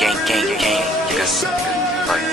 Gang, gang, gang, nigga. Like,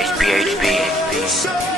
HB,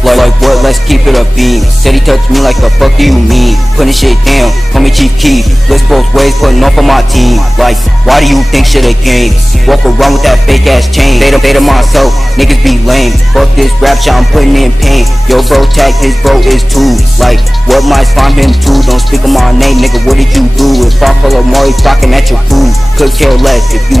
Like, like what, let's keep it a beam. Said he touched me like the fuck do you mean Putting shit down, call me Chief Keef. Let's both ways, putting off on my team. Like, why do you think shit a game? Walk around with that fake ass chain. They to myself, niggas be lame. Fuck this rap shit, I'm putting in pain. Yo bro tag, his bro is too. Like, what might find him too? Don't speak of my name, nigga, what did you do? If I follow Maury flocking at your food. Could care less if you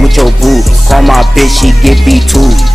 with your boo. Call my bitch, she get B2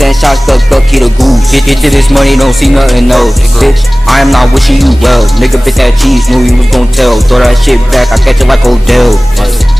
Send shots, duck, Bucky a goose. Get, get to this money, don't see nothing else Bitch, I am not wishing you well. Nigga bit that cheese, knew he was gon' tell. Throw that shit back, I catch it like Odell.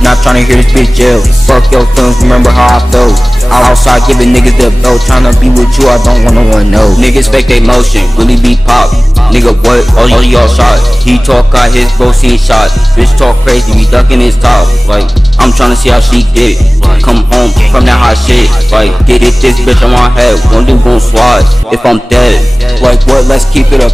Not tryna hear this bitch yell. Fuck your feelings, remember how I felt. I Outside giving niggas the belt Tryna be with you, I don't want no one know Niggas fake they motion, really be pop. Nigga what, all y'all shots He talk, got his bro seen shots Bitch talk crazy, be ducking his top. Like, I'm tryna see how she get Come home from that hot shit. Like, get it this bitch on my head. One dude gon' slide if I'm dead. Like what, let's keep it a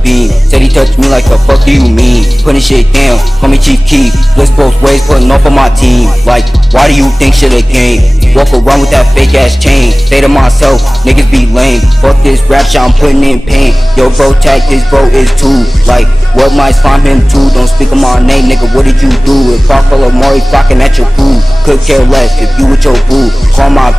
beam. Said he touched me like the fuck do you mean. Putting shit down, call me Chief Keef. Let's both ways, putting off on my team. Like, why do you think shit a game? Walk around with that fake ass chain Say to myself, niggas be lame Fuck this rap shit, I'm putting in pain Yo bro tag, his bro is too Like, what might find him too? Don't speak of my name, nigga, what did you do? If I follow Maury flocking at your food Could care less if you with your boo Call my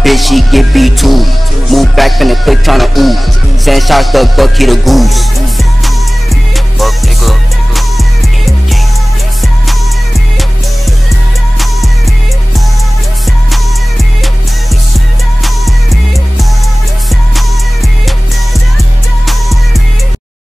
bitch, she get B2 Move back in the click tryna ooh Send shots, duck, duck, hit a goose.